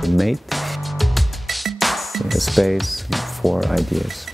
The Made, a space for ideas.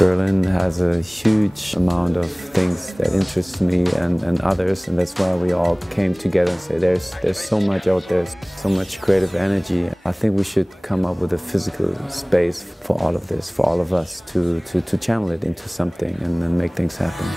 Berlin has a huge amount of things that interest me and, and others and that's why we all came together and say there's, there's so much out there, so much creative energy. I think we should come up with a physical space for all of this, for all of us to, to, to channel it into something and then make things happen.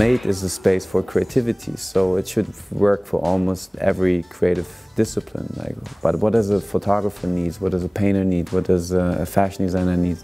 Made is a space for creativity, so it should work for almost every creative discipline. Like, but what does a photographer need? What does a painter need? What does a fashion designer need?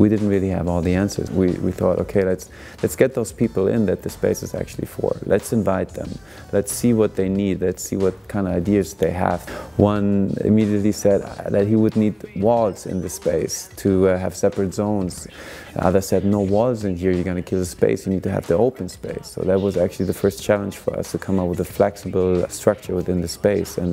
We didn't really have all the answers. We, we thought, okay, let's, let's get those people in that the space is actually for. Let's invite them. Let's see what they need. Let's see what kind of ideas they have. One immediately said that he would need walls in the space to uh, have separate zones. Others said, no walls in here, you're going to kill the space, you need to have the open space. So that was actually the first challenge for us to come up with a flexible structure within the space. And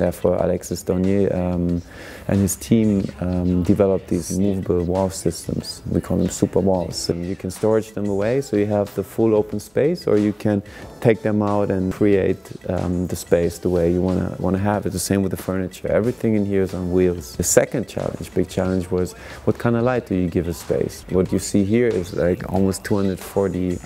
therefore Alexis Daunier um, and his team um, developed these movable wall systems we call them super walls. And you can storage them away so you have the full open space or you can take them out and create um, the space the way you want to want to have it. The same with the furniture. Everything in here is on wheels. The second challenge, big challenge was what kind of light do you give a space? What you see here is like almost 240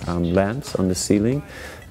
um, lamps on the ceiling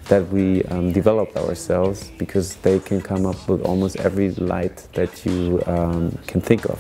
that we um, developed ourselves because they can come up with almost every light that you um, can think of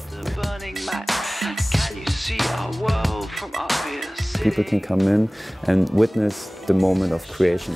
from obvious. People can come in and witness the moment of creation.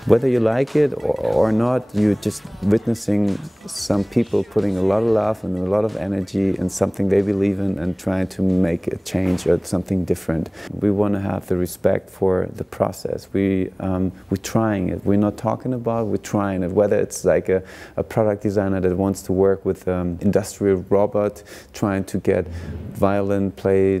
Whether you like it or, not, you're just witnessing some people putting a lot of love and a lot of energy in something they believe in and trying to make a change or something different. We want to have the respect for the process. We, um, we're trying it. We're not talking about we're trying it. Whether it's like a, a product designer that wants to work with um, industrial robot, trying to get violin play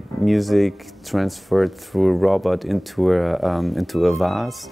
music transferred through a robot into a, um, into a vase.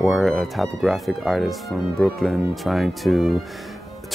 or a typographic artist from Brooklyn trying to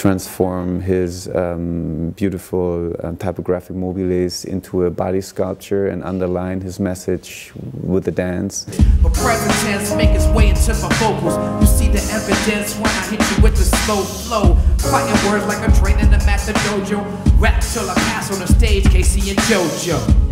transform his um, beautiful um, typographic mobiles into a body sculpture and underline his message with the dance. Present tense make its way into my vocals. You see the evidence when I hit you with the slow flow. Fighting words like training them at the dojo. Rap till I pass on the stage, K-Ci and JoJo.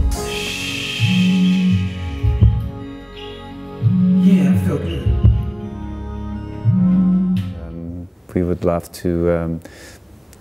We would love to um,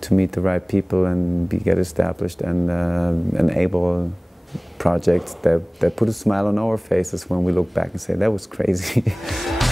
to meet the right people and be, get established and uh, enable projects that, that put a smile on our faces when we look back and say that was crazy.